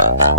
Uh...